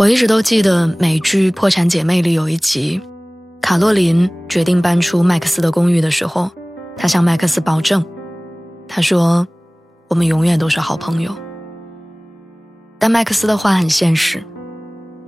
我一直都记得美剧《破产姐妹》里有一集，卡洛琳决定搬出麦克斯的公寓的时候，她向麦克斯保证，她说：“我们永远都是好朋友。”但麦克斯的话很现实，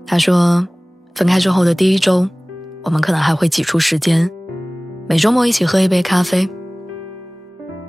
他说：“分开之后的第一周，我们可能还会挤出时间，每周末一起喝一杯咖啡。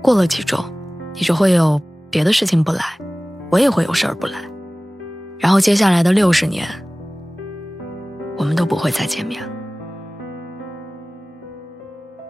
过了几周，你就会有别的事情不来，我也会有事儿不来。”然后接下来的六十年，我们都不会再见面。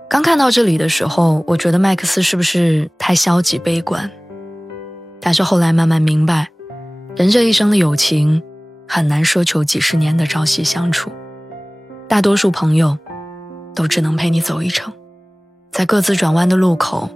刚看到这里的时候，我觉得麦克斯是不是太消极悲观？但是后来慢慢明白，人这一生的友情很难奢求几十年的朝夕相处，大多数朋友都只能陪你走一程，在各自转弯的路口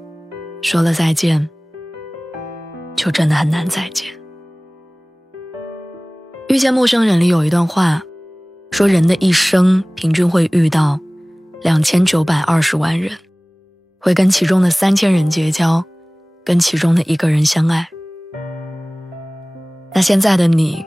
说了再见，就真的很难再见。遇见陌生人里有一段话，说人的一生平均会遇到两千九百二十万人，会跟其中的三千人结交，跟其中的一个人相爱。那现在的你，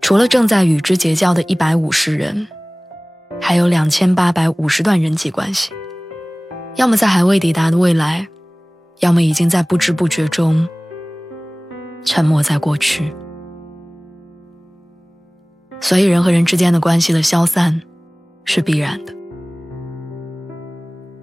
除了正在与之结交的一百五十人，还有两千八百五十段人际关系，要么在还未抵达的未来，要么已经在不知不觉中沉没在过去。所以，人和人之间的关系的消散，是必然的。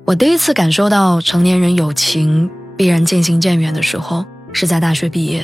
我第一次感受到成年人友情必然渐行渐远的时候，是在大学毕业，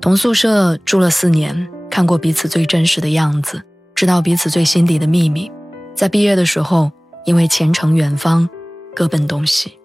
同宿舍住了四年，看过彼此最真实的样子，知道彼此最心底的秘密。在毕业的时候，因为前程远方，各奔东西。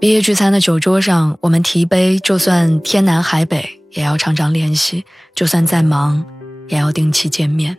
毕业聚餐的酒桌上，我们提杯，就算天南海北，也要常常联系；就算再忙。也要定期见面。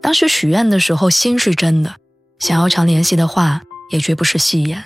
当时许愿的时候，心是真的，想要常联系的话，也绝不是戏言。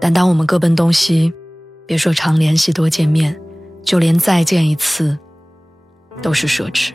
但当我们各奔东西，别说常联系、多见面，就连再见一次，都是奢侈。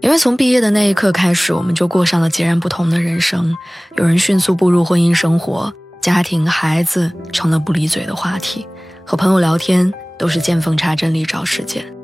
因为从毕业的那一刻开始，我们就过上了截然不同的人生。有人迅速步入婚姻生活，家庭、孩子成了不离嘴的话题，和朋友聊天都是见缝插针里找时间。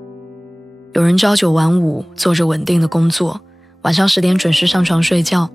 有人朝九晚五，做着稳定的工作，晚上十点准时上床睡觉；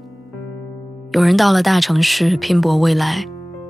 有人到了大城市拼搏未来，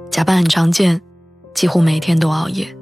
加班很常见，几乎每天都熬夜。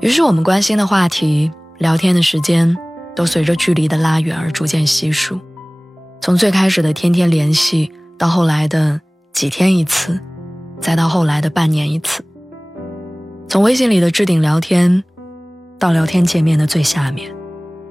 于是，我们关心的话题、聊天的时间，都随着距离的拉远而逐渐稀疏。从最开始的天天联系，到后来的几天一次，再到后来的半年一次。从微信里的置顶聊天。到聊天界面的最下面，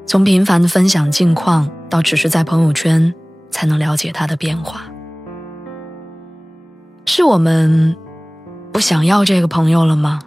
从频繁的分享近况到只是在朋友圈才能了解他的变化，是我们不想要这个朋友了吗？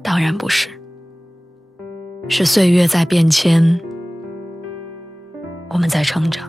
当然不是，是岁月在变迁，我们在成长。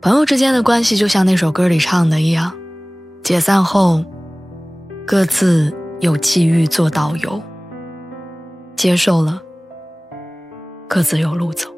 朋友之间的关系就像那首歌里唱的一样，解散后各自有际遇做导游。接受了，各自有路走。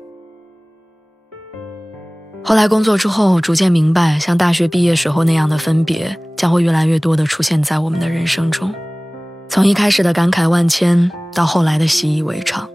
后来工作之后，逐渐明白，像大学毕业时候那样的分别，将会越来越多的出现在我们的人生中。从一开始的感慨万千，到后来的习以为常，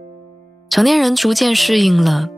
成年人逐渐适应了，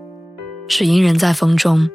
是隐忍在风中，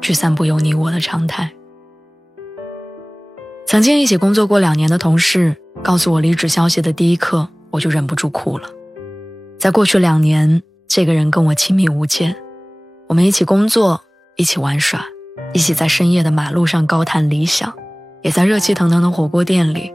聚散不由你我的常态。曾经一起工作过两年的同事，告诉我离职消息的第一刻。我就忍不住哭了。在过去两年，这个人跟我亲密无间，我们一起工作，一起玩耍，一起在深夜的马路上高谈理想，也在热气腾腾的火锅店里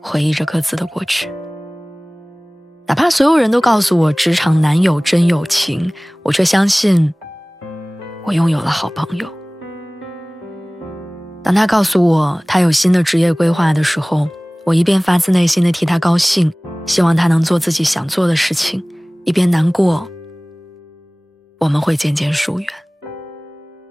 回忆着各自的过去。哪怕所有人都告诉我职场难有真友情，我却相信我拥有了好朋友。当他告诉我他有新的职业规划的时候，我一边发自内心的替他高兴。希望他能做自己想做的事情，一边难过，我们会渐渐疏远。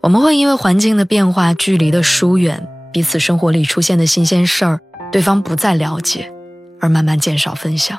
我们会因为环境的变化、距离的疏远、彼此生活里出现的新鲜事儿，对方不再了解，而慢慢减少分享。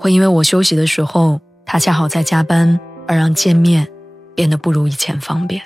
会因为我休息的时候，他恰好在加班，而让见面变得不如以前方便。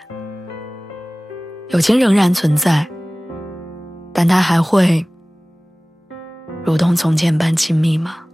友情仍然存在，但他还会如同从前般亲密吗？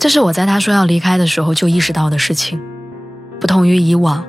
这是我在他说要离开的时候就意识到的事情。不同于以往，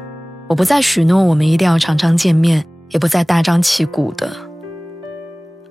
我不再许诺我们一定要常常见面，也不再大张旗鼓的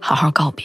好好告别。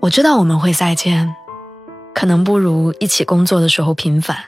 我知道我们会再见，可能不如一起工作的时候频繁，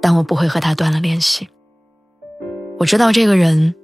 但我不会和他断了联系。我知道这个人，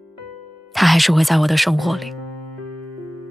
他还是会在我的生活里，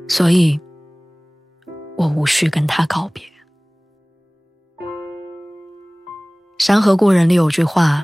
所以，我无需跟他告别。山河故人里有句话：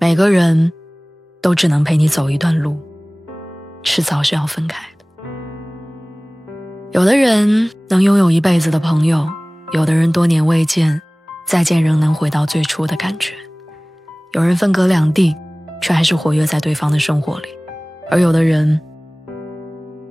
每个人都只能陪你走一段路，迟早是要分开的。有的人能拥有一辈子的朋友，有的人多年未见，再见仍能回到最初的感觉。有人分隔两地，却还是活跃在对方的生活里，而有的人，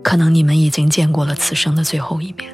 可能你们已经见过了此生的最后一面。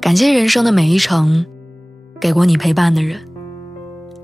感谢人生的每一程，给过你陪伴的人，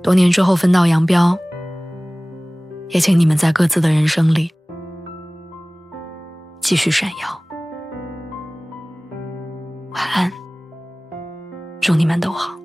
多年之后分道扬镳，也请你们在各自的人生里继续闪耀。晚安，祝你们都好。